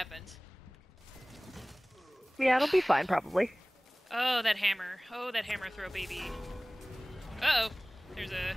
happened. Yeah, it'll be fine probably. Oh, that hammer. Oh, that hammer throw baby. Uh oh. There's a.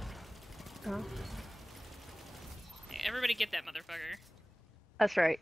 Oh. Everybody get that motherfucker. That's right.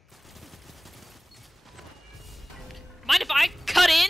Mind if I cut in?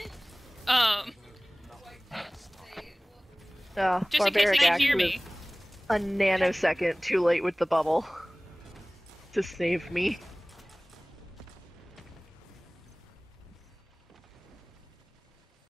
Um, Oh, just in case they can hear me. A nanosecond too late with the bubble to save me.